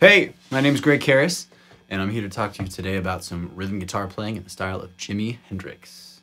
Hey, my name is Greg Karas, and I'm here to talk to you today about some rhythm guitar playing in the style of Jimi Hendrix.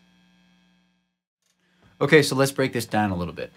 Okay, so let's break this down a little bit.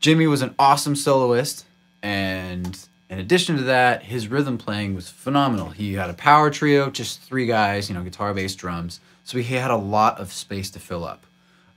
Jimi was an awesome soloist, and in addition to that, his rhythm playing was phenomenal. He had a power trio, just three guys, you know, guitar, bass, drums, so he had a lot of space to fill up.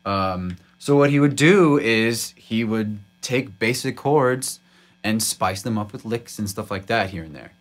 Um, so what he would do is he would take basic chords and spice them up with licks and stuff like that here and there.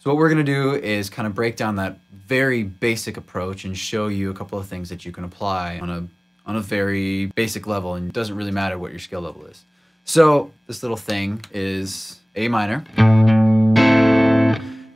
So what we're to do is kind of break down that very basic approach and show you a couple of things that you can apply on a on a very basic level and it doesn't really matter what your skill level is. So this little thing is A minor,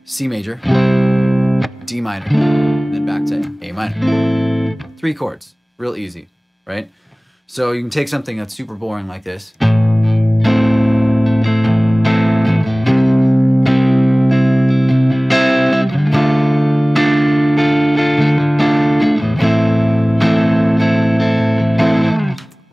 C major, D minor, and then back to A minor. Three chords, real easy, right? So you can take something that's super boring like this.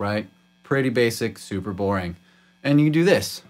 Right? Pretty basic, super boring. And you do this.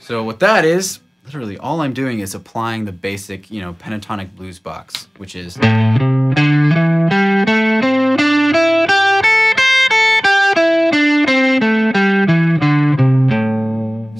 So what that is, literally all I'm doing is applying the basic, you know, pentatonic blues box, which is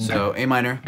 So A minor.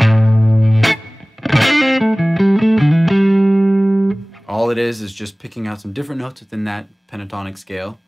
It is is just picking out some different notes within that pentatonic scale,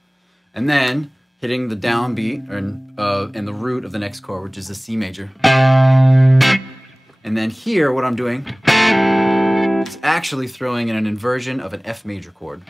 and then hitting the downbeat or uh, and the root of the next chord, which is the C major. And then here, what I'm doing is actually throwing in an inversion of an F major chord,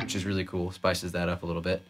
which is really cool. Spices that up a little bit.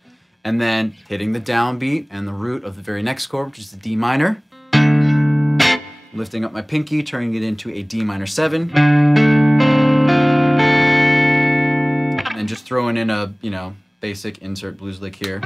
And then hitting the downbeat and the root of the very next chord, which is the D minor lifting up my pinky, turning it into a D minor 7. And just throwing in a, you know, basic insert blues lick here.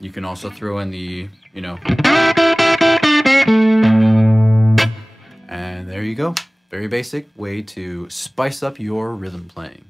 You can also throw in the, you know. And there you go. Very basic way to spice up your rhythm playing.